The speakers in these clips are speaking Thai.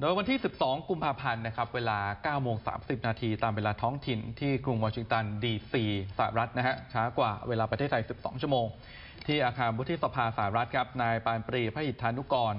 โดยวันที่ 12 กุมภาพันธ์นะครับ เวลา 9 โมง 30 นาที ตามเวลาท้องถิ่นที่กรุงวอชิงตัน ดีซีสหรัฐนะฮะ ช้ากว่าเวลาประเทศไทย 12 ชั่วโมง ที่อาคารวุฒิสภาสหรัฐครับ นายปานปรีพระหิทธานุกร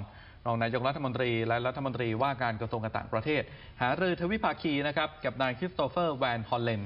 รองนายกรัฐมนตรีและรัฐมนตรีว่าการกระทรวงการต่างประเทศ หารือทวิภาคีนะครับ กับนายคริสโตเฟอร์ แวน ฮอลเลน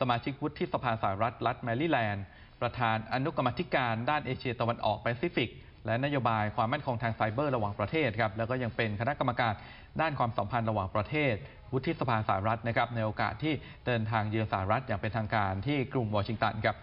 สมาชิกวุฒิสภาสหรัฐ รัฐแมริแลนด์ ประธานอนุกรรมธิการด้านเอเชียตะวันออกแปซิฟิก และนโยบายความมั่นคงทางไซเบอร์ระหว่างประเทศครับแล้วก็ยังเป็นคณะกรรมการด้านความสัมพันธ์ระหว่างประเทศ วุฒิสภาสหรัฐนะครับในโอกาสที่เดินทางเยือนสหรัฐอย่างเป็นทางการที่กรุงวอชิงตันครับ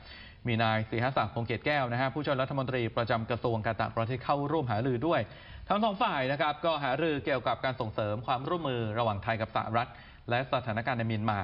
มีนายศรีหศักดิ์พงเกตแก้วนะฮะผู้ช่วยรัฐมนตรีประจำกระทรวงการต่างประเทศเข้าร่วมหารือด้วย ทั้งสองฝ่ายนะครับก็หารือเกี่ยวกับการส่งเสริมความร่วมมือระหว่างไทยกับสหรัฐ และสถานการณ์ในเมียนมา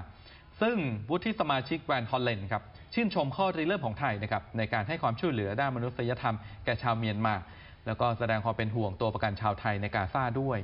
ซึ่งวุฒิสมาชิกแวนฮอลเลนด์ครับชื่นชมข้อริเริ่มของไทยนะครับในการให้ความช่วยเหลือด้านมนุษยธรรมแก่ชาวเมียนมา แล้วก็แสดงความเป็นห่วงตัวประกันชาวไทยในกาซาด้วย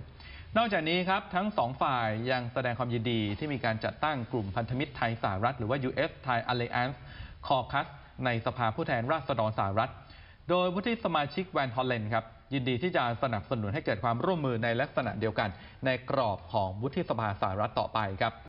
นอกจากนี้ครับทั้งสองฝ่ายยังแสดงความยินดีที่มีการจัดตั้งกลุ่มพันธมิตรไทยสหรัฐหรือว่า US Thai Alliance Caucus ในสภาผู้แทนราษฎรสหรัฐ โดยวุฒิสมาชิกแวนฮอลเลนด์ครับยินดีที่จะสนับสนุนให้เกิดความร่วมมือในลักษณะเดียวกัน ในกรอบของวุฒิสภาสหรัฐต่อไปครับ